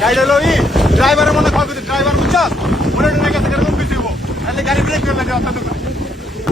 গাড়ি হলো ই ড্রাইভারের মনে খাওয়া ড্রাইভার বুঝছস মনে না গেছে এরকম কিছু তাহলে গাড়ি ব্রেক করে লাগে অত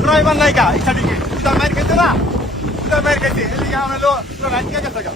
ড্রাইভার নাই গা ইচ্ছা দিকে তুই মাইর খেতে না তুই মাইর খেতে এদিকে আমরা লো রাইট কে গেছে গা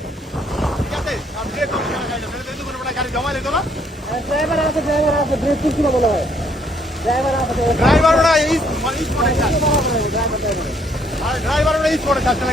ঠিক আছে আর ব্রেক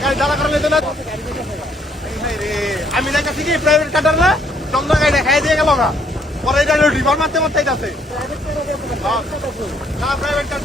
গাড়ি দাঁড়া করে লেতো না। আমি দেখাচ্ছি কি প্রাইভেট কাটার না? চন্দ্র গাড়ি খাই দিয়ে গেল না পরে এটা রিভার মারতে মারতে কার আছে প্রাইভেট কার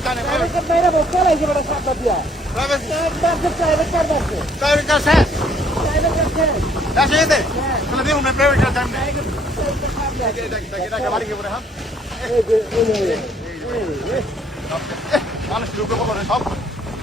মানুষ রূপে বলল রে সব।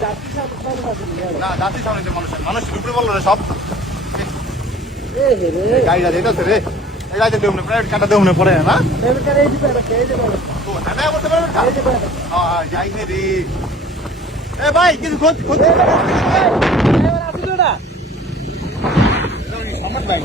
যাত্রী সাথে সাথে না জাতি সামনে যে মানুষ মানুষ রূপে বলল রে সব। গাড়িটা যেতেছে রে এই গাড়িতে দেউনে প্রাইভেট কারটা দেউনে পড়ে না প্রাইভেট কার এই দিবে এই দিবে তো হ্যাঁ করতে পারবে এই দিবে হ্যাঁ যাই নে রে এ ভাই কিছু খোঁজ খোঁজ ড্রাইভার আছে না সমাজ ভাই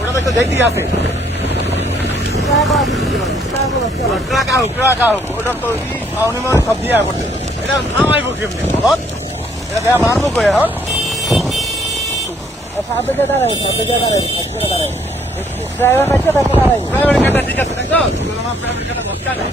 ওটা তো দেখতেই আছে ট্রাক তো সব দিয়ে করতে এটা নামাইবো কেমনি বলত এটা দেয়া মারবো কয়ে হ্যাঁ সামনে যে দাঁড়ায় সামনে যে দাঁড়ায় সামনে দাঁড়ায় ড্রাইভার কাছে দেখে দাঁড়ায় প্রাইভেট কারটা ঠিক আছে দেখো আমার প্রাইভেট কারটা দরকার নেই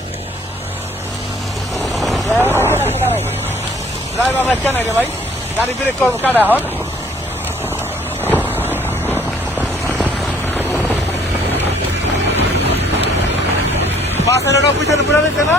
ড্রাইভার কাছে দেখে দাঁড়ায় ড্রাইভার লাগছে না রে ভাই গাড়ি ব্রেক করব কাটা এখন পাশের ওটা পিছনে পুরা দিচ্ছে না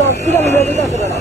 হসপিটালে হসপিটালে না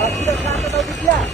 হসপিটাল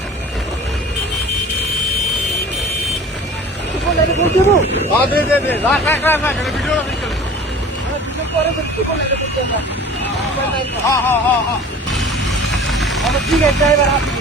ঠিক আছে ড্রাইভার আপনি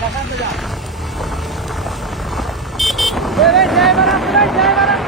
দেখান তো যা ড্রাইভার আপনি ড্রাইভার আপনি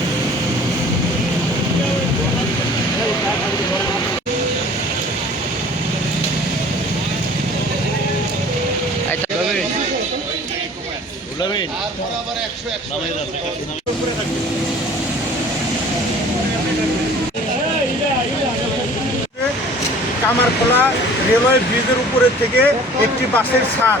কামারখোলা রেলওয়ে ব্রিজের উপরে থেকে একটি বাসের ছাদ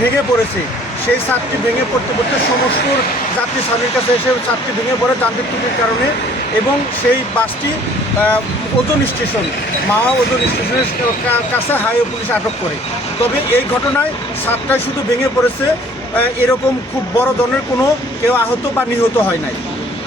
ভেঙে পড়েছে। সেই ছাদটি ভেঙে পড়তে পড়তে সমস্ত যাত্রী ছাদের কাছে এসে ছাদটি ভেঙে পড়ে যান্ত্রিক ত্রুটির কারণে। এবং সেই বাসটি ওজন স্টেশন মাওয়া ওজন স্টেশনের কাছে হাইওয়ে পুলিশ আটক করে। তবে এই ঘটনায় সাতটায় শুধু ভেঙে পড়েছে এরকম খুব বড় ধরনের কোনো কেউ আহত বা নিহত হয় নাই।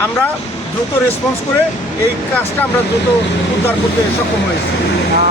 আমরা দ্রুত রেসপন্স করে এই কাজটা আমরা দ্রুত উদ্ধার করতে সক্ষম হয়েছি।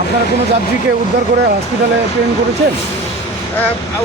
আপনারা কোনো যাত্রীকে উদ্ধার করে হসপিটালে ট্রেন করেছেন?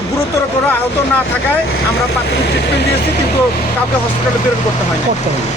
গুরুতর কোনো আহত না থাকায় আমরা প্রাথমিক ট্রিটমেন্ট দিয়েছি কিন্তু কাউকে হসপিটালে প্রেরণ করতে হয় করতে হবে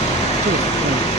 ঠিক আছে